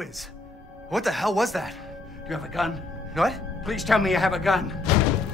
Is? What the hell was that? Do You have a gun? What? Please tell me you have a gun.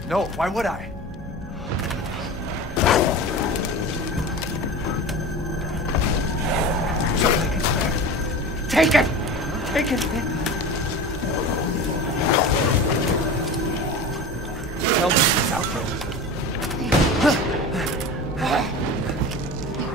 No, why would I? Take it! Take it! Tell me this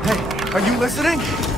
Hey, are you listening?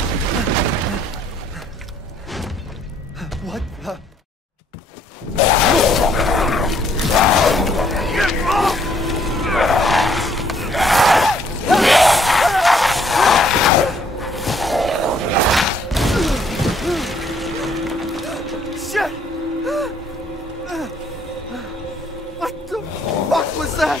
What the fuck was that?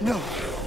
No.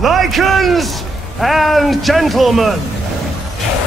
Lycans and gentlemen,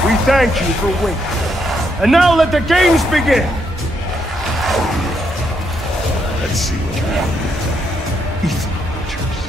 we thank you for waiting. And now let the games begin. Let's see what you want. Ethan Winters.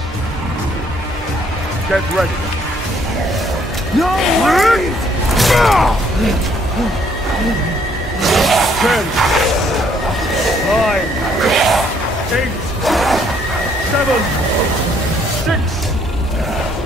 Get ready. Ten, nine, eight, seven, six,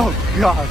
Oh, God.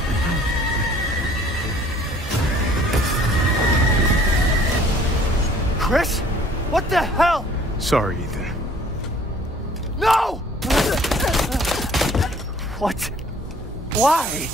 Chris? What the hell? Sorry, Ethan. No! What? Why?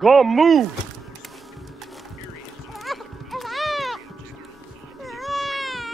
Go move.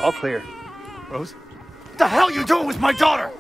All clear. Rose? What the hell you doing with my daughter?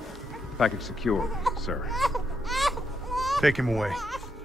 Package secure, sir. Take him away.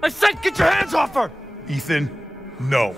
I said get your hands off her! Ethan, no.